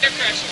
Air pressure.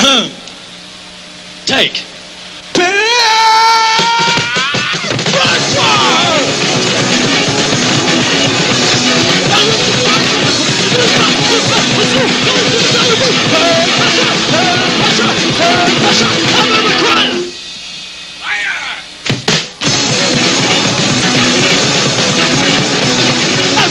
Take.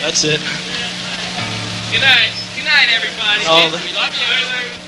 That's it. Good night. Good night, everybody. The- we love you.